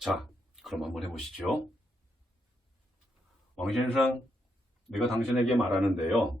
자, 그럼 한번 해보시죠. 왕先生, 내가 당신에게 말하는데요.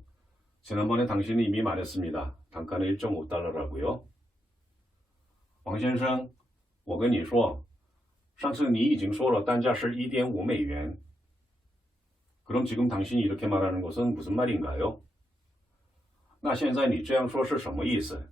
지난번에 당신이 이미 말했습니다. 단가는 1.5달러라고요. 왕先生,我跟你说,上次你已经说了单价是1.5美元. 그럼 지금 당신이 이렇게 말하는 것은 무슨 말인가요? 那现在你这样说是什么意思?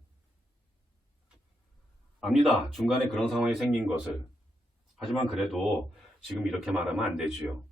압니다. 중간에 그런 상황이 생긴 것을. 하지만 그래도 지금 이렇게 말하면 안 되지요.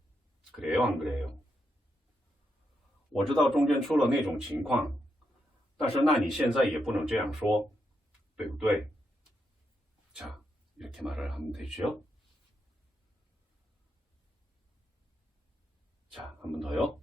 그래요, 안 그래요? 我知道中间出了那种情况，但是那你现在也不能这样说，对不对？ 자, 이렇게 말을 하면 되죠. 자, 한 번 더요.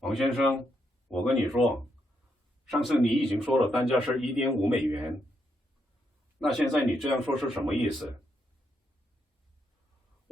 王先生，我跟你说，上次你已经说了单价是一点五美元，那现在你这样说是什么意思？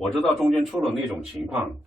我知道中间出了那种情况，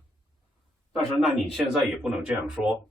但是那你现在也不能这样说，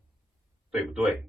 对不对？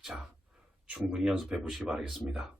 자, 충분히 연습해 보시기 바라겠습니다.